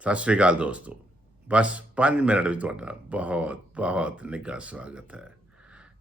ਸਤਿ ਸ਼੍ਰੀ ਅਕਾਲ ਦੋਸਤੋ। ਬਸ 5 ਮਿੰਟ ਵਿੱਚ ਤੁਹਾਡਾ ਬਹੁਤ ਬਹੁਤ ਨਿੱਘਾ ਸਵਾਗਤ ਹੈ।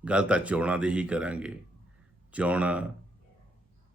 ਗੱਲ ਤਾਂ ਚੋਣਾਂ ਦੀ ਹੀ ਕਰਾਂਗੇ। ਚੋਣਾਂ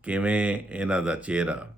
ਕਿਵੇਂ ਇਹਨਾਂ ਦਾ ਚਿਹਰਾ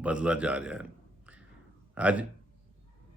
ਬਦਲਾ ਜਾ ਰਿਹਾ ਹੈ? ਅੱਜ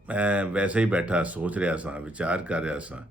ਮੈਂ ਵੈਸੇ ਹੀ ਬੈਠਾ ਸੋਚ ਰਿਹਾ ਸਾਂ, ਵਿਚਾਰ ਕਰ ਰਿਹਾ ਸਾਂ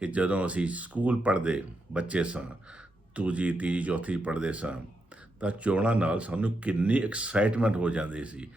ਕਿ ਜਦੋਂ ਅਸੀਂ ਸਕੂਲ ਪੜ੍ਹਦੇ ਬੱਚੇ ਸਾਂ, ਦੂਜੀ, ਤੀਜੀ, ਚੌਥੀ ਪੜ੍ਹਦੇ ਸਾਂ ਤਾਂ ਚੋਣਾਂ ਨਾਲ ਸਾਨੂੰ ਕਿੰਨੀ ਐਕਸਾਈਟਮੈਂਟ ਹੋ ਜਾਂਦੀ ਸੀ।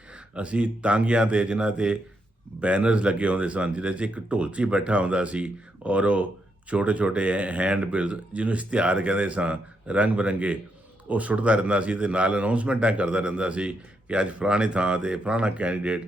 ਅਸੀਂ ਤਾਂਗਿਆਂ ਤੇ, ਜਿਨ੍ਹਾਂ ਤੇ ਬੈਨਰਸ ਲੱਗੇ ਹੁੰਦੇ ਸਨ, ਜਿਹਦੇ 'ਚ ਇੱਕ ਢੋਲਚੀ ਬੈਠਾ ਹੁੰਦਾ ਸੀ ਔਰ ਉਹ ਛੋਟੇ ਛੋਟੇ ਹੈਂਡ ਬਿਲਸ ਜਿਹਨੂੰ ਇਸ਼ਤਿਹਾਰ ਕਹਿੰਦੇ ਸਾਂ ਰੰਗ ਬਰੰਗੇ ਉਹ ਸੁੱਟਦਾ ਰਹਿੰਦਾ ਸੀ ਤੇ ਨਾਲ ਅਨਾਉਂਸਮੈਂਟਾਂ ਕਰਦਾ ਰਹਿੰਦਾ ਸੀ ਕਿ ਅੱਜ ਫਲਾਣੇ ਥਾਂ ਤੇ ਫਲਾਣਾ ਕੈਂਡੀਡੇਟ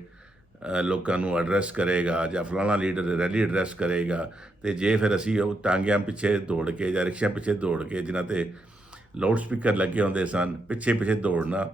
ਲੋਕਾਂ ਨੂੰ ਐਡਰੈਸ ਕਰੇਗਾ ਜਾਂ ਫਲਾਣਾ ਲੀਡਰ ਰੈਲੀ ਐਡਰੈਸ ਕਰੇਗਾ ਤੇ ਜੇ ਫਿਰ ਅਸੀਂ ਉਹ ਟਾਂਗਿਆਂ ਪਿੱਛੇ ਦੌੜ ਕੇ ਜਾਂ ਰਿਕਸ਼ਾ ਪਿੱਛੇ ਦੌੜ ਕੇ ਜਿਨ੍ਹਾਂ ਤੇ ਲਾਊਡ ਸਪੀਕਰ ਲੱਗੇ ਹੁੰਦੇ ਸਨ, ਪਿੱਛੇ ਪਿੱਛੇ ਦੌੜਨਾ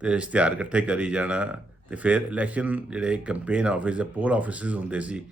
ਤੇ ਇਸ਼ਤਿਹਾਰ ਇਕੱਠੇ ਕਰੀ ਜਾਣਾ ਤੇ ਫਿਰ ਇਲੈਕਸ਼ਨ ਜਿਹੜੇ ਕੈਂਪੇਨ ਆਫਿਸ ਜਾਂ ਪੋਲ ਆਫਿਸਿਸ ਹੁੰਦੇ ਸੀ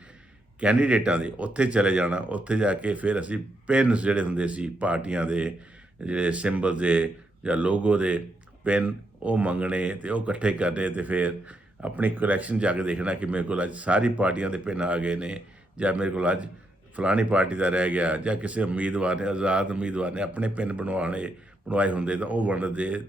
ਕੈਂਡੀਡੇਟਾਂ ਦੇ ਉੱਥੇ ਚਲੇ ਜਾਣਾ, ਉੱਥੇ ਜਾ ਕੇ ਫਿਰ ਅਸੀਂ ਪੈਨਸ ਜਿਹੜੇ ਹੁੰਦੇ ਸੀ, ਪਾਰਟੀਆਂ ਦੇ ਜਿਹੜੇ ਸਿੰਬਲ ਦੇ ਜਾਂ ਲੋਗੋ ਦੇ ਪਿੰਨ ਉਹ ਮੰਗਣੇ ਤੇ ਉਹ ਇਕੱਠੇ ਕਰਨੇ ਤੇ ਫਿਰ ਆਪਣੀ ਕਲੈਕਸ਼ਨ ਜਾ ਕੇ ਦੇਖਣਾ ਕਿ ਮੇਰੇ ਕੋਲ ਅੱਜ ਸਾਰੀ ਪਾਰਟੀਆਂ ਦੇ ਪਿੰਨ ਆ ਗਏ ਨੇ ਜਾਂ ਮੇਰੇ ਕੋਲ ਅੱਜ ਫਲਾਣੀ ਪਾਰਟੀ ਦਾ ਰਹਿ ਗਿਆ ਜਾਂ ਕਿਸੇ ਉਮੀਦਵਾਰ ਨੇ, ਆਜ਼ਾਦ ਉਮੀਦਵਾਰ ਨੇ ਆਪਣੇ ਪਿੰਨ ਬਣਵਾਉਣੇ ਬਣਵਾਏ ਹੁੰਦੇ ਤਾਂ ਉਹ ਵੰਡਦੇ।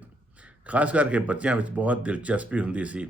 ਖਾਸ ਕਰਕੇ ਬੱਚਿਆਂ ਵਿੱਚ ਬਹੁਤ ਦਿਲਚਸਪੀ ਹੁੰਦੀ ਸੀ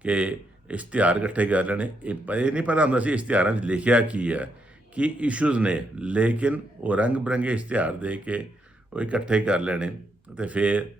ਕਿ ਇਸ਼ਤਿਹਾਰ ਇਕੱਠੇ ਕਰ ਲੈਣੇ। ਇਹ ਪ- ਨਹੀਂ ਪਤਾ ਹੁੰਦਾ ਸੀ ਇਸ਼ਤਿਹਾਰਾਂ 'ਚ ਲਿਖਿਆ ਕੀ ਹੈ, ਕੀ ਇਸ਼ੂਜ਼ ਨੇ। ਲੇਕਿਨ ਉਹ ਰੰਗ ਬਰੰਗੇ ਇਸ਼ਤਿਹਾਰ ਦੇ ਕੇ ਉਹ ਇਕੱਠੇ ਕਰ ਲੈਣੇ ਤੇ ਫਿਰ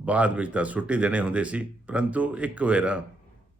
ਬਾਅਦ ਵਿੱਚ ਤਾਂ ਸੁੱਟੀ ਦੇਣੇ ਹੁੰਦੇ ਸੀ। ਪਰੰਤੂ ਇੱਕ ਵੇਰਾ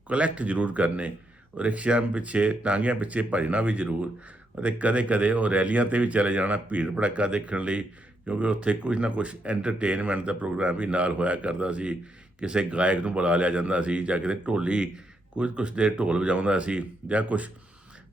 ਕਲੈਕਟ ਜ਼ਰੂਰ ਕਰਨੇ। ਉਹ ਰਿਕਸ਼ਿਆਂ ਪਿੱਛੇ, ਟਾਂਗਿਆਂ ਪਿੱਛੇ ਭਜਣਾ ਵੀ ਜ਼ਰੂਰ। ਅਤੇ ਕਦੇ ਕਦੇ ਉਹ ਰੈਲੀਆਂ ਤੇ ਵੀ ਚਲੇ ਜਾਣਾ ਭੀੜ ਭੜੱਕਾ ਦੇਖਣ ਲਈ ਕਿਉਂਕਿ ਉੱਥੇ ਕੁਝ ਨਾ ਕੁਝ ਐਂਟਰਟੇਨਮੈਂਟ ਦਾ ਪ੍ਰੋਗਰਾਮ ਵੀ ਨਾਲ ਹੋਇਆ ਕਰਦਾ ਸੀ। ਕਿਸੇ ਗਾਇਕ ਨੂੰ ਬੁਲਾ ਲਿਆ ਜਾਂਦਾ ਸੀ ਜਾਂ ਕਿਤੇ ਢੋਲੀ ਕੁਝ ਕੁਝ ਦੇ ਢੋਲ ਵਜਾਉਂਦਾ ਸੀ ਜਾਂ ਕੁਝ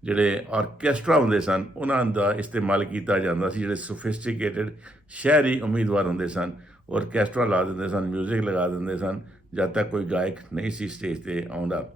ਜਿਹੜੇ ਆਰਕੈਸਟਰਾ ਹੁੰਦੇ ਸਨ, ਉਹਨਾਂ ਦਾ ਇਸਤੇਮਾਲ ਕੀਤਾ ਜਾਂਦਾ ਸੀ। ਜਿਹੜੇ ਸੋਫਿਸਟੀਕੇਟਿਡ ਸ਼ਹਿਰੀ ਉਮੀਦਵਾਰ ਹੁੰਦੇ ਸਨ ਆਰਕੈਸਟਰਾ ਲਾ ਦਿੰਦੇ ਸਨ 뮤직 ਲਗਾ ਦਿੰਦੇ ਸਨ, ਜਦ ਤੱਕ ਕੋਈ ਗਾਇਕ ਨਹੀਂ ਸੀ ਸਟੇਜ ਤੇ ਆਉਂਦਾ।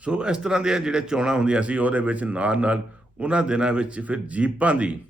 ਸੋ ਇਸ ਤਰ੍ਹਾਂ ਦੀਆਂ ਜਿਹੜੇ ਚੋਣਾਂ ਹੁੰਦੀਆਂ ਸੀ, ਉਹਦੇ ਵਿੱਚ ਨਾਲ ਨਾਲ ਉਹਨਾਂ ਦਿਨਾਂ ਵਿੱਚ ਫਿਰ ਜੀਪਾਂ ਦੀ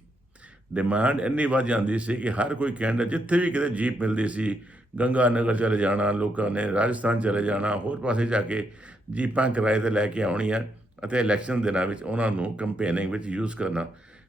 ਡਿਮਾਂਡ ਇੰਨੀ ਵੱਧ ਜਾਂਦੀ ਸੀ ਕਿ ਹਰ ਕੋਈ ਕਹਿੰਦਾ ਜਿੱਥੇ ਵੀ ਕਿਤੇ ਜੀਪ ਮਿਲਦੀ ਸੀ, ਗੰਗਾ ਨਗਰ ਚਲੇ ਜਾਣਾ, ਲੋਕਾਂ ਨੇ ਰਾਜਸਥਾਨ ਚਲੇ ਜਾਣਾ, ਹੋਰ ਪਾਸੇ ਜਾ ਕੇ ਜੀਪਾਂ ਕਿਰਾਏ ਤੇ ਲੈ ਕੇ ਆਉਣੀਆਂ ਅਤੇ ਇਲੈਕਸ਼ਨ ਦਿਨਾਂ ਵਿੱਚ ਉਹਨਾਂ ਨੂੰ ਕੰਪੇਨਿੰਗ ਵਿੱਚ ਯੂਜ਼ ਕਰਨਾ।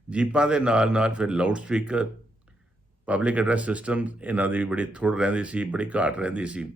ਜੀਪਾਂ ਦੇ ਨਾਲ ਨਾਲ ਫਿਰ loud speaker public address system ਇਹਨਾਂ ਦੀ ਵੀ ਬੜੀ ਥੋੜ ਰਹਿੰਦੀ ਸੀ, ਬੜੀ ਘਾਟ ਰਹਿੰਦੀ ਸੀ।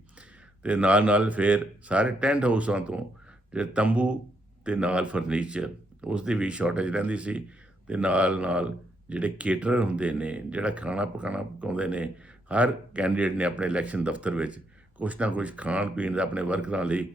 ਤੇ ਨਾਲ ਨਾਲ ਫਿਰ ਸਾਰੇ ਟੈਂਟ ਹਾਊਸਾਂ ਤੋਂ ਜਿਹੜੇ ਤੰਬੂ ਤੇ ਨਾਲ ਫਰਨੀਚਰ ਉਸ ਦੀ ਵੀ ਸ਼ਾਰਟੇਜ ਰਹਿੰਦੀ ਸੀ। ਤੇ ਨਾਲ ਨਾਲ ਜਿਹੜੇ ਕੇਟਰਰ ਹੁੰਦੇ ਨੇ, ਜਿਹੜਾ ਖਾਣਾ ਪਕਾਣਾ ਪਕਾਉਂਦੇ ਨੇ, ਹਰ ਕੈਂਡੀਡੇਟ ਨੇ ਆਪਣੇ ਇਲੈਕਸ਼ਨ ਦਫ਼ਤਰ ਵਿੱਚ ਕੁਛ ਨਾ ਕੁਛ ਖਾਣ ਪੀਣ ਦਾ ਆਪਣੇ ਵਰਕਰਾਂ ਲਈ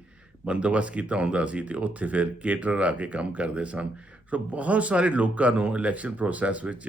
ਬੰਦੋਬਸਤ ਕੀਤਾ ਹੁੰਦਾ ਸੀ ਤੇ ਉੱਥੇ ਫਿਰ ਕੇਟਰਰ ਆ ਕੇ ਕੰਮ ਕਰਦੇ ਸਨ। ਸੋ ਬਹੁਤ ਸਾਰੇ ਲੋਕਾਂ ਨੂੰ ਇਲੈਕਸ਼ਨ ਪ੍ਰੋਸੈਸ ਵਿੱਚ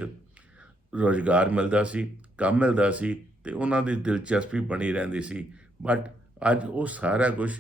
ਰੋਜ਼ਗਾਰ ਮਿਲਦਾ ਸੀ, ਕੰਮ ਮਿਲਦਾ ਸੀ ਤੇ ਉਹਨਾਂ ਦੀ ਦਿਲਚਸਪੀ ਬਣੀ ਰਹਿੰਦੀ ਸੀ। ਬਟ ਅੱਜ ਉਹ ਸਾਰਾ ਕੁਝ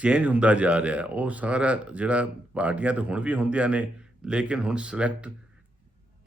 ਚੇਂਜ ਹੁੰਦਾ ਜਾ ਰਿਹਾ ਉਹ ਸਾਰਾ ਜਿਹੜਾ ਪਾਰਟੀਆਂ ਤੇ ਹੁਣ ਵੀ ਹੁੰਦੀਆਂ ਨੇ, ਲੇਕਿਨ ਹੁਣ ਸਿਲੈਕਟ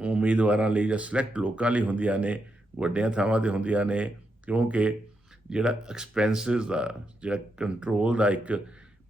ਉਮੀਦਵਾਰਾਂ ਲਈ ਜਾਂ ਸਿਲੈਕਟ ਲੋਕਾਂ ਲਈ ਹੁੰਦੀਆਂ ਨੇ, ਵੱਡੀਆਂ ਥਾਵਾਂ ਤੇ ਹੁੰਦੀਆਂ ਨੇ, ਕਿਉਂਕਿ ਜਿਹੜਾ ਐਕਸਪੈਂਸਸ ਦਾ, ਜਿਹੜਾ ਕੰਟਰੋਲ ਦਾ ਇੱਕ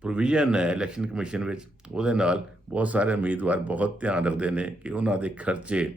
ਪ੍ਰੋਵੀਜ਼ਨ ਹੈ ਇਲੈਕਸ਼ਨ ਕਮਿਸ਼ਨ ਵਿੱਚ, ਉਹਦੇ ਨਾਲ ਬਹੁਤ ਸਾਰੇ ਉਮੀਦਵਾਰ ਬਹੁਤ ਧਿਆਨ ਰੱਖਦੇ ਨੇ ਕਿ ਉਹਨਾਂ ਦੇ ਖਰਚੇ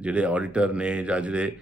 ਜਿਹੜੇ ਆਡੀਟਰ ਨੇ ਜਾਂ ਜਿਹੜੇ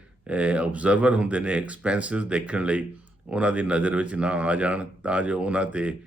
ਆਬਜ਼ਰਵਰ ਹੁੰਦੇ ਨੇ ਐਕਸਪੈਂਸਸ ਦੇਖਣ ਲਈ, ਉਹਨਾਂ ਦੀ ਨਜ਼ਰ ਵਿੱਚ ਨਾ ਆ ਜਾਣ, ਤਾਂ ਜੋ ਉਹਨਾਂ ਤੇ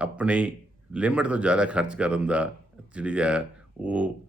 ਆਪਣੀ ਲਿਮਟ ਤੋਂ ਜ਼ਿਆਦਾ ਖਰਚ ਕਰਨ ਦਾ ਜਿਹੜੀ ਹੈ, ਉਹ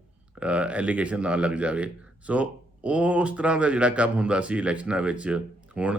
ਐਲੀਗੇਸ਼ਨ ਨਾ ਲੱਗ ਜਾਵੇ। ਸੋ ਉਹ ਉਸ ਤਰ੍ਹਾਂ ਦਾ ਜਿਹੜਾ ਕੰਮ ਹੁੰਦਾ ਸੀ ਇਲੈਕਸ਼ਨਾਂ ਵਿੱਚ, ਹੁਣ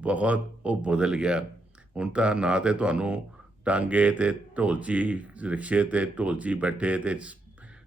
ਬਹੁਤ ਉਹ ਬਦਲ ਗਿਆ। ਹੁਣ ਤਾਂ ਨਾ ਤੇ ਤੁਹਾਨੂੰ ਟਾਂਗੇ ਤੇ ਢੋਲਚੀ, ਰਿਕਸ਼ੇ ਤੇ ਢੋਲਚੀ ਬੈਠੇ ਤੇ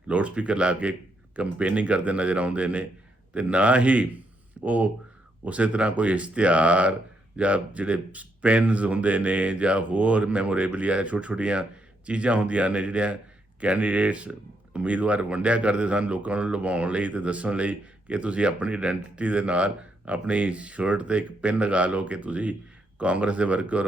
ਲਾਊਡ ਸਪੀਕਰ ਲਾ ਕੇ ਕੰਪੇਨਿੰਗ ਕਰਦੇ ਨਜ਼ਰ ਆਉਂਦੇ ਨੇ ਤੇ ਨਾ ਹੀ ਉਹ ਉਸੇ ਤਰ੍ਹਾਂ ਕੋਈ ਇਸ਼ਤਿਹਾਰ ਜਾਂ ਜਿਹੜੇ ਪੈਨਸ ਹੁੰਦੇ ਨੇ ਜਾਂ ਹੋਰ ਮੈਮੋਰੇਬਲੀਆ ਛੋਟੀ ਛੋਟੀਆਂ ਚੀਜ਼ਾਂ ਹੁੰਦੀਆਂ ਨੇ ਜਿਹੜੀਆਂ ਕੈਂਡੀਡੇਟਸ ਉਮੀਦਵਾਰ ਵੰਡਿਆ ਕਰਦੇ ਸਨ, ਲੋਕਾਂ ਨੂੰ ਲੁਭਾਉਣ ਲਈ ਤੇ ਦੱਸਣ ਲਈ ਕਿ ਤੁਸੀਂ ਆਪਣੀ ਆਇਡੈਂਟੀਟੀ ਦੇ ਨਾਲ ਆਪਣੀ ਸ਼ਰਟ ਤੇ ਇੱਕ ਪਿੰਨ ਲਗਾ ਲਓ ਕਿ ਤੁਸੀਂ ਕਾਂਗਰਸ ਦੇ ਵਰਕਰ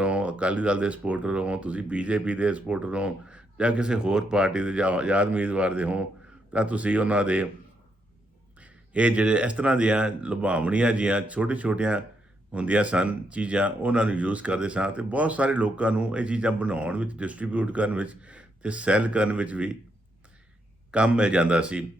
ਹੋ, ਅਕਾਲੀ ਦਲ ਦੇ ਸਪੋਰਟਰ ਹੋ, ਤੁਸੀਂ ਬੀਜੇਪੀ ਦੇ ਸਪੋਰਟਰ ਹੋ ਜਾਂ ਕਿਸੇ ਹੋਰ ਪਾਰਟੀ ਦੇ ਜਾਂ ਆਜ਼ਾਦ ਉਮੀਦਵਾਰ ਦੇ ਹੋ, ਤਾਂ ਤੁਸੀਂ ਉਹਨਾਂ ਦੇ ਇਹ ਜਿਹੜੇ ਇਸ ਤਰ੍ਹਾਂ ਦੀਆਂ ਲੁਭਾਵਣੀਆਂ ਜੀਆਂ ਛੋਟੀ ਛੋਟੀਆਂ ਹੁੰਦੀਆਂ ਸਨ, ਚੀਜ਼ਾਂ ਉਹਨਾਂ ਨੂੰ ਯੂਜ਼ ਕਰਦੇ ਸਾਂ ਤੇ ਬਹੁਤ ਸਾਰੇ ਲੋਕਾਂ ਨੂੰ ਇਹ ਚੀਜ਼ਾਂ ਬਣਾਉਣ ਵਿੱਚ ਡਿਸਟ੍ਰੀਬਿਊਟ ਕਰਨ ਵਿੱਚ ਤੇ ਸੈਲ ਕਰਨ ਵਿੱਚ ਵੀ ਕੰਮ ਮਿਲ ਜਾਂਦਾ ਸੀ।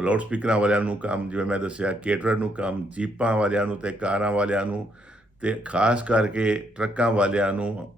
ਲਾਊਡ ਸਪੀਕਰਾਂ ਵਾਲਿਆਂ ਨੂੰ ਕੰਮ, ਜਿਵੇਂ ਮੈਂ ਦੱਸਿਆ ਕੇਟਰਰ ਨੂੰ ਕੰਮ, ਜੀਪਾਂ ਵਾਲਿਆਂ ਨੂੰ ਤੇ ਕਾਰਾਂ ਵਾਲਿਆਂ ਨੂੰ ਤੇ ਖਾਸ ਕਰਕੇ ਟਰੱਕਾਂ ਵਾਲਿਆਂ ਨੂੰ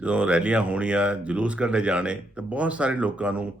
ਜਦੋਂ ਰੈਲੀਆਂ ਹੋਣੀਆਂ, ਜਲੂਸ ਕੱਢੇ ਜਾਣੇ, ਤਾਂ ਬਹੁਤ ਸਾਰੇ ਲੋਕਾਂ ਨੂੰ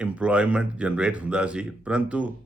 EMPLOYMENT ਜਨਰੇਟ ਹੁੰਦਾ ਸੀ। ਪਰੰਤੂ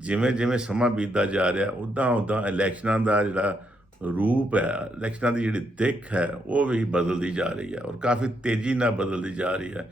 ਜਿਵੇਂ ਜਿਵੇਂ ਸਮਾਂ ਬੀਤਦਾ ਜਾ ਰਿਹਾ ਉਦਾਂ ਉਦਾਂ ਇਲੈਕਸ਼ਨਾਂ ਦਾ ਜਿਹੜਾ ਰੂਪ ਹੈ ਇਲੈਕਸ਼ਨਾਂ ਦੀ ਜਿਹੜੀ ਦਿੱਖ ਹੈ, ਉਹ ਵੀ ਬਦਲਦੀ ਜਾ ਰਹੀ ਹੈ ਔਰ ਕਾਫੀ ਤੇਜ਼ੀ ਨਾਲ ਬਦਲਦੀ ਜਾ ਰਹੀ ਹੈ।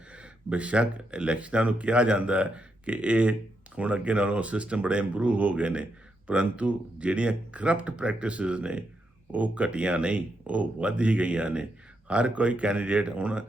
ਬੇਸ਼ੱਕ ਇਲੈਕਸ਼ਨਾਂ ਨੂੰ ਕਿਹਾ ਜਾਂਦਾ ਹੈ ਕਿ ਇਹ ਹੁਣ ਅੱਗੇ ਨਾਲੋਂ ਸਿਸਟਮ ਬੜੇ ਇੰਪਰੂਵ ਹੋ ਗਏ ਨੇ, ਪਰੰਤੂ ਜਿਹੜੀਆਂ ਕਰਪਟ ਪ੍ਰੈਕਟਿਸਿਸ ਨੇ, ਉਹ ਘਟੀਆਂ ਨਹੀਂ, ਉਹ ਵੱਧ ਹੀ ਗਈਆਂ ਨੇ। ਹਰ ਕੋਈ ਕੈਂਡੀਡੇਟ ਹੁਣ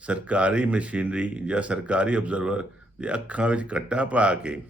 ਸਰਕਾਰੀ ਮਸ਼ੀਨਰੀ ਜਾਂ ਸਰਕਾਰੀ ਅਬਜ਼ਰਵਰ ਦੇ ਅੱਖਾਂ ਵਿੱਚ ਕੱਟਾ ਪਾ ਕੇ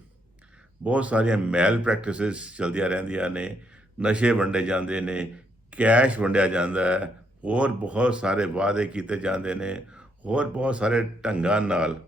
ਬਹੁਤ ਸਾਰੀਆਂ ਮੈਲ ਪ੍ਰੈਕਟਿਸਿਸ ਚਲਦੀਆਂ ਰਹਿੰਦੀਆਂ ਨੇ, ਨਸ਼ੇ ਵੰਡੇ ਜਾਂਦੇ ਨੇ ਕੈਸ਼ ਵੰਡਿਆ ਜਾਂਦਾ ਹੈ, ਹੋਰ ਬਹੁਤ ਸਾਰੇ ਵਾਅਦੇ ਕੀਤੇ ਜਾਂਦੇ ਨੇ ਹੋਰ ਬਹੁਤ ਸਾਰੇ ਢੰਗਾਂ ਨਾਲ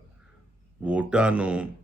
ਵੋਟਾਂ ਨੂੰ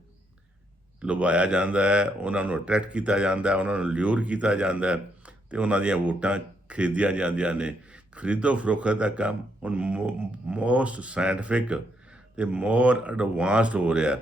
ਲੁਭਾਇਆ ਜਾਂਦਾ ਹੈ, ਉਹਨਾਂ ਨੂੰ ਅਟਰੈਕਟ ਕੀਤਾ ਜਾਂਦਾ ਹੈ, ਉਹਨਾਂ ਨੂੰ ਲਿਊਰ ਕੀਤਾ ਜਾਂਦਾ ਹੈ ਤੇ ਉਹਨਾਂ ਦੀਆਂ ਵੋਟਾਂ ਖਰੀਦੀਆਂ ਜਾਂਦੀਆਂ ਨੇ। ਖਰੀਦੋ ਫਰੋਖਤ ਦਾ ਕੰਮ ਹੁਣ ਮੋਸਟ ਸਾਇੰਟਿਫਿਕ ਤੇ ਮੋਰ ਐਡਵਾਂਸਡ ਹੋ ਰਿਹਾ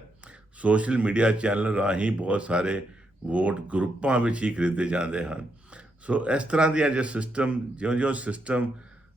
ਸੋਸ਼ਲ ਮੀਡੀਆ ਚੈਨਲ ਰਾਹੀਂ ਬਹੁਤ ਸਾਰੇ ਵੋਟ ਗਰੁੱਪਾਂ ਵਿੱਚ ਹੀ ਖਰੀਦੇ ਜਾਂਦੇ ਹਨ। ਸੋ ਇਸ ਤਰ੍ਹਾਂ ਦੀਆਂ ਜੇ ਸਿਸਟਮ, ਜਿਉਂ-ਜਿਉਂ ਸਿਸਟਮ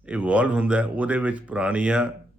ਇਵੋਲਵ ਹੁੰਦਾ ਉਹਦੇ ਵਿੱਚ ਪੁਰਾਣੀਆਂ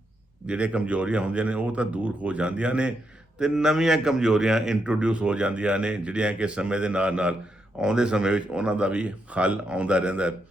ਜਿਹੜੇ ਕਮਜ਼ੋਰੀਆਂ ਹੁੰਦੀਆਂ ਨੇ, ਉਹ ਤਾਂ ਦੂਰ ਹੋ ਜਾਂਦੀਆਂ ਨੇ ਤੇ ਨਵੀਆਂ ਕਮਜ਼ੋਰੀਆਂ ਇੰਟਰੋਡਿਊਸ ਹੋ ਜਾਂਦੀਆਂ ਨੇ, ਜਿਹੜੀਆਂ ਕਿ ਸਮੇਂ ਦੇ ਨਾਲ ਨਾਲ ਆਉਂਦੇ ਸਮੇਂ ਵਿੱਚ ਉਹਨਾਂ ਦਾ ਵੀ ਹੱਲ ਆਉਂਦਾ ਰਹਿੰਦਾ ਹੈ।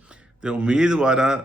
ਤੇ ਉਮੀਦਵਾਰਾਂ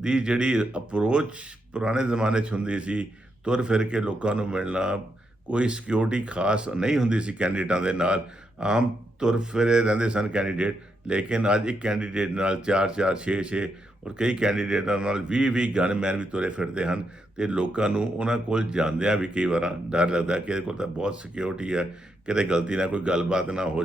ਦੀ ਜਿਹੜੀ ਅਪਰੋਚ ਪੁਰਾਣੇ ਜ਼ਮਾਨੇ 'ਚ ਹੁੰਦੀ ਸੀ, ਤੁਰ ਫਿਰ ਕੇ ਲੋਕਾਂ ਨੂੰ ਮਿਲਣਾ, ਕੋਈ ਸਿਕਿਉਰਿਟੀ ਖਾਸ ਨਹੀਂ ਹੁੰਦੀ ਸੀ ਕੈਂਡੀਡੇਟਾਂ ਦੇ ਨਾਲ, ਆਮ ਤੁਰ ਫਿਰੇ ਰਹਿੰਦੇ ਸਨ ਕੈਂਡੀਡੇਟ ਲੇਕਿਨ ਅੱਜ ਇੱਕ ਕੈਂਡੀਡੇਟ ਨਾਲ 4 4 6 6 ਔਰ ਕਈ ਕੈਂਡੀਡੇਟਾਂ ਨਾਲ 20 20 ਗਨਮੈਨ ਵੀ ਤੁਰੇ ਫਿਰਦੇ ਹਨ ਤੇ ਲੋਕਾਂ ਨੂੰ ਉਹਨਾਂ ਕੋਲ ਜਾਂਦਿਆਂ ਵੀ ਕਈ ਵਾਰਾਂ ਡਰ ਲੱਗਦਾ ਕਿ ਇਹਦੇ ਕੋਲ ਤਾਂ ਬਹੁਤ ਸਿਕਿਉਰਿਟੀ ਹੈ, ਕਿਤੇ ਗਲਤੀ ਨਾਲ ਕੋਈ ਗੱਲਬਾਤ ਨਾ ਹੋ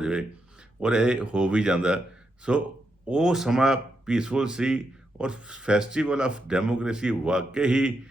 ਜਾਵੇ ਔਰ ਇਹ ਹੋ ਵੀ ਜਾਂਦਾ। ਸੋ ਉਹ ਸਮਾਂ ਪੀਸਫੁਲ ਸੀ ਔਰ ਫੈਸਟੀਵਲ ਆਫ ਡੈਮੋਕ੍ਰੇਸੀ ਵਾਕਈ ਹੀ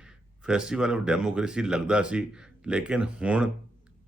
ਫੈਸਟੀਵਲ ਆਫ ਡੈਮੋਕ੍ਰੇਸੀ ਲੱਗਦਾ ਸੀ, ਲੇਕਿਨ ਹੁਣ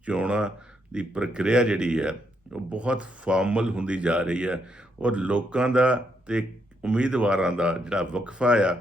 ਚੋਣਾਂ ਦੀ ਪ੍ਰਕਿਰਿਆ ਜਿਹੜੀ ਹੈ, ਉਹ ਬਹੁਤ ਫਾਰਮਲ ਹੁੰਦੀ ਜਾ ਰਹੀ ਹੈ ਔਰ ਲੋਕਾਂ ਦਾ ਤੇ ਉਮੀਦਵਾਰਾਂ ਦਾ ਜਿਹੜਾ ਵਕਫਾ ਆ,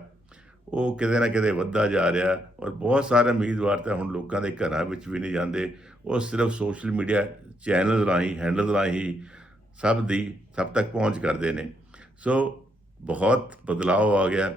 ਉਹ ਕਿਤੇ ਨਾ ਕਿਤੇ ਵੱਧਦਾ ਜਾ ਰਿਹਾ ਔਰ ਬਹੁਤ ਸਾਰੇ ਉਮੀਦਵਾਰ ਤਾਂ ਹੁਣ ਲੋਕਾਂ ਦੇ ਘਰਾਂ ਵਿੱਚ ਵੀ ਨਹੀਂ ਜਾਂਦੇ। ਉਹ ਸਿਰਫ ਸੋਸ਼ਲ ਮੀਡੀਆ ਚੈਨਲ ਰਾਹੀਂ ਹੈਂਡਲ ਰਾਹੀਂ ਸਭ ਦੀ, ਸਭ ਤੱਕ ਪਹੁੰਚ ਕਰਦੇ ਨੇ। ਸੋ ਬਹੁਤ ਬਦਲਾਅ ਆ ਗਿਆ।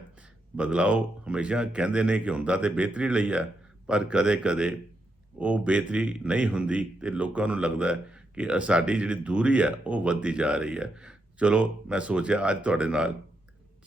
ਬਦਲਾਅ ਹਮੇਸ਼ਾ ਕਹਿੰਦੇ ਨੇ ਕਿ ਹੁੰਦਾ ਤੇ ਬਿਹਤਰੀ ਲਈ ਆ, ਪਰ ਕਦੇ-ਕਦੇ ਉਹ ਬਿਹਤਰੀ ਨਹੀਂ ਹੁੰਦੀ ਤੇ ਲੋਕਾਂ ਨੂੰ ਲੱਗਦਾ ਕਿ ਸਾਡੀ ਜਿਹੜੀ ਦੂਰੀ ਹੈ ਉਹ ਵੱਧਦੀ ਜਾ ਰਹੀ ਹੈ ਚਲੋ, ਮੈਂ ਸੋਚਿਆ ਅੱਜ ਤੁਹਾਡੇ ਨਾਲ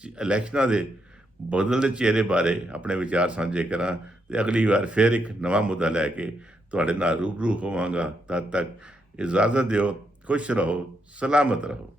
ਇਲੈਕਸ਼ਨਾਂ ਦੇ ਬਦਲਦੇ ਚਿਹਰੇ ਬਾਰੇ ਆਪਣੇ ਵਿਚਾਰ ਸਾਂਝੇ ਕਰਾਂ ਤੇ ਅਗਲੀ ਵਾਰ ਫਿਰ ਇੱਕ ਨਵਾਂ ਮੁੱਦਾ ਲੈ ਕੇ ਤੁਹਾਡੇ ਨਾਲ ਰੂਬਰੂ ਹੋਵਾਂਗਾ। ਤਦ ਤੱਕ ਇਜਾਜ਼ਤ ਦਿਓ, ਖੁਸ਼ ਰਹੋ, ਸਲਾਮਤ ਰਹੋ।